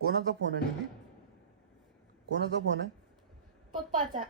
कोणाचा फोन आहे निधी? कोणाचा फोन आहे? पप्पाचा.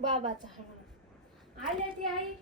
बाबाचा आल्या ती आई.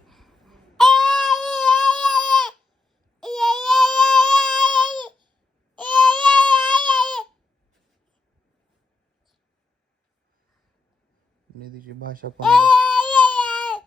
निधीची भाषा कोणाला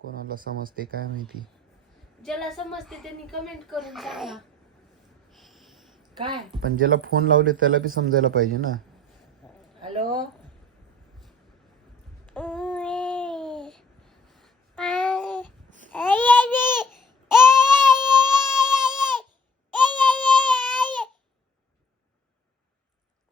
कोणाला समजते काय माहिती? ज्याला समजते त्यांनी कमेंट करून सांगा. काय? पण ज्याला फोन लावले त्याला बी समजायला पाहिजे ना. हॅलो?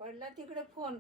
पडला तिकडे फोन.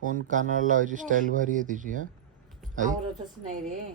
फोन कानाला लावायची स्टाईल भारी आहे तिची हा. आई? आवरतच नाही रे.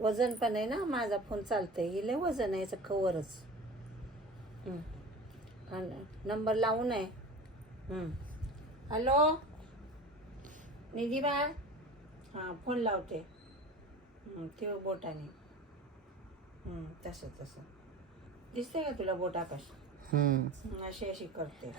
वजन पण आहे ना माझा फोन चालतंय. हे लय वजन आहे याचं कवरच नंबर लावून आहे. हॅलो? निधी बा हां फोन लावते. ठेव बोटाने. तसं तसं. दिसतंय का तुला बोट आकाश हम्म हं, अशी अशी करते.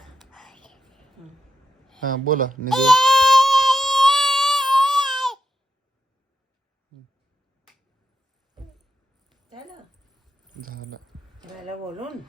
हा बोला निधी. झालं? झालं. Vale, bolón.